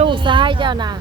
ลูกซ้ายเจ้าน่ะ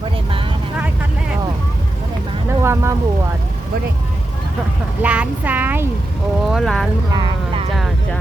บ่ได้มานะได้คันแรกอ๋อบ่ได้มานึกว่ามาบวชบ่ได้หลานซ้าย โอ้หลานหลานหลาน จ้าจ้า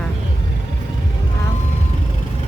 เอา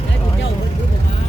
แล้วเจ้าเพิ่นคือผมมา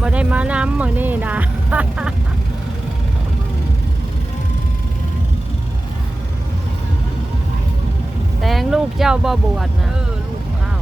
บ่ได้มานำมื้อนี้นะแต่งลูกเจ้าบ่บวชนะเออลูกอ้าว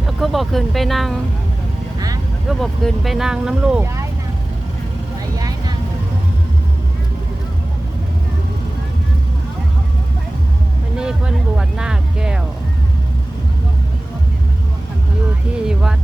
แล้วก็บอกขึ้นไปนั่งฮะ ก็บอกขึ้นไปนางน้ำลูกวันนี้คนบวชหน้าแก้ว อยู่ที่วัด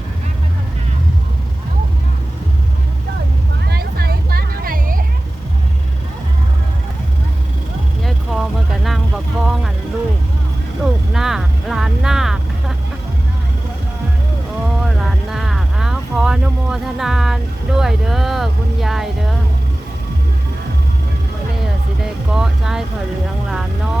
ชายผ้งหลานเนาะ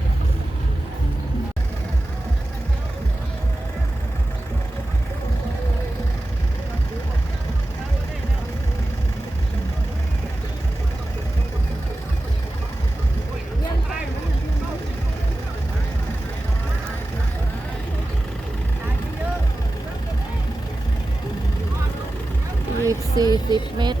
สิเมตร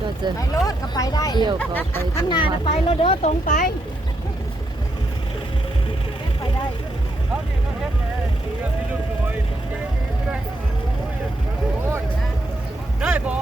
ก็จะไปรถก็ไปได้เที่ยวก็ไปข้างนาน่ะไปรถเด้อตรงไปไปได้ได้บ่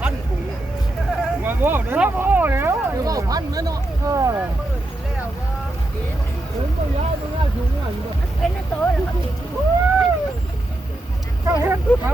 พันว่าบ่เด้อบ่เด้อว่าพันแม่เนาะเออถึงบ่ยาวบ่ยาวถึงอะเป็นตัวแล้เฮ็นเขา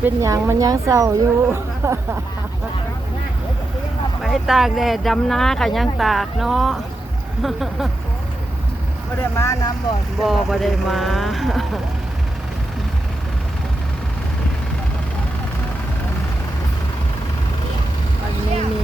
เป็นอย่างมันยังเศร้าอยู่ ไปตากแดดดำหน้ากันยังตากเนาะบ่ได้มาน้ำบ่บ่บ่ได้มาวันนี้มี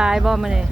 ลายบ่มาเนี่ย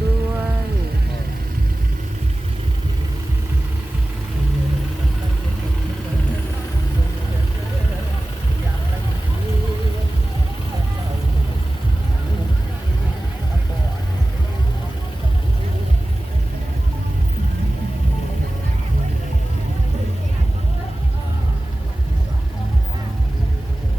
everyone.